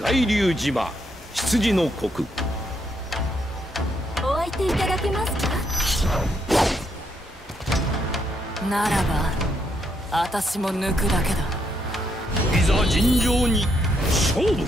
外流島羊の国。お相手いただけますか？ならば私も抜くだけだ。いざ尋常に勝負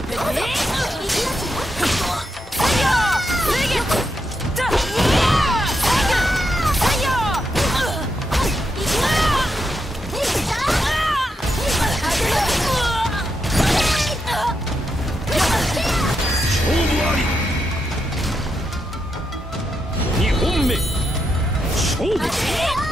い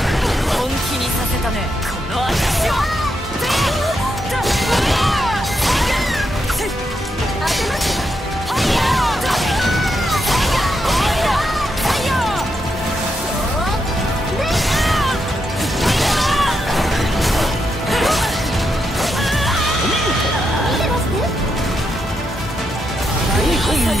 きます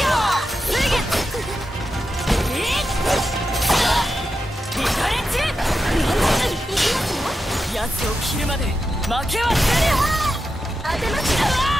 よ奴を切るまで負けはせぬ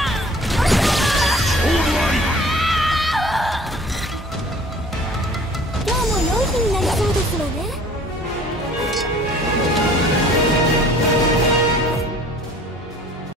勝負あり。